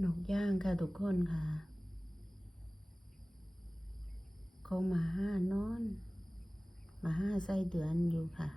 นกย่างค่ะทุกคนค่ะ เขามาห้านอน มาห้าไส้เดือนอยู่ค่ะ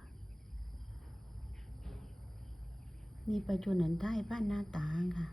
นี่ไปชนนันใต้บ้านหน้าต่างค่ะ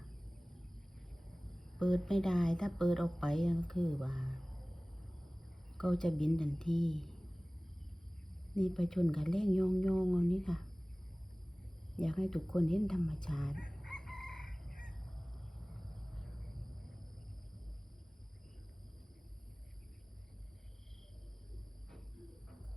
เปิดไม่ได้ถ้าเปิดออกไปก็คือว่าก็จะบินทันทีนี่ไปชนกับเล่งโยงโยงๆเอานี้ค่ะ อยากให้ทุกคนเห็นธรรมชาติ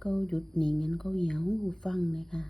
ก็หยุดนิ่งงั้นก็เหี่ยวหูฟังเลยค่ะ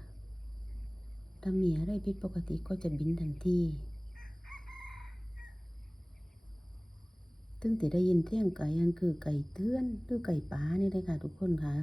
ถ้ามีอะไรผิดปกติก็จะบินทันทีถึงแต่ได้ยินเสียงไก่ยังคือไก่เตือนหรือไก่ป่านี่เลยค่ะทุกคนค่ะ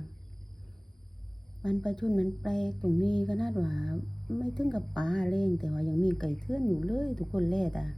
มันประชุนมันแปลกตรงนี้ก็น่าว่าไม่ถึงกับป่าเล่งแต่ว่ายังมีไก่เตือนอยู่เลย ทุกคนแลดอะ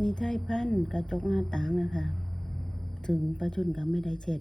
มีไทยพันกระจกหน้าต่างนะคะ ถึงประชุนก็ไม่ได้เช็ด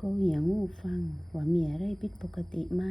ก็เหี่ยวหูฟังว่ามีอะไรผิดปกติไหม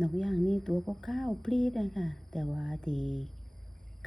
นกย่างนี่ตัวก็ข้าวปลีดนะคะ แต่ว่าที่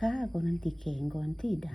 ข้าก็นั้นที่แข็งก่อนที่ด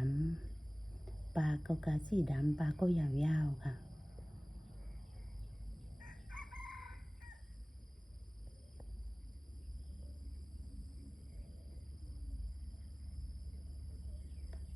ำปากก็กาสีดำปากก็ยาวๆค่ะ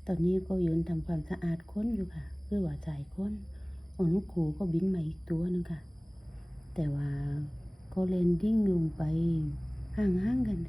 ต อนนี้ก็ยืนทำความสะอาดค้นอยู่ค่ะ เพื่อว่าจ่ายค้นอนุคูก็บินมาอีกตัวหนึงค่ะ แต่ว่าก็เลนดิ้งลงไปห่างๆกัน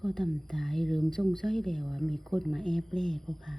ก็ทำตายเริ่มสงสัยแล้วว่ามีคนมาแอบแลกก็ค่ะ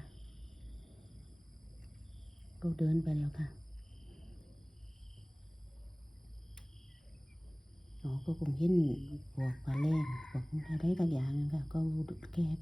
ก็เดินไปแล้วค่ะ อ๋อก็คงเห็นพวกปลาแรงพวกอะไรต่างอย่างนั่นค่ะก็แก็บ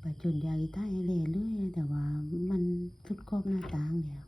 ไปจนยายใต้เลยเรื่อยแต่ว่ามันสุดขอบหน้าต่างแล้ว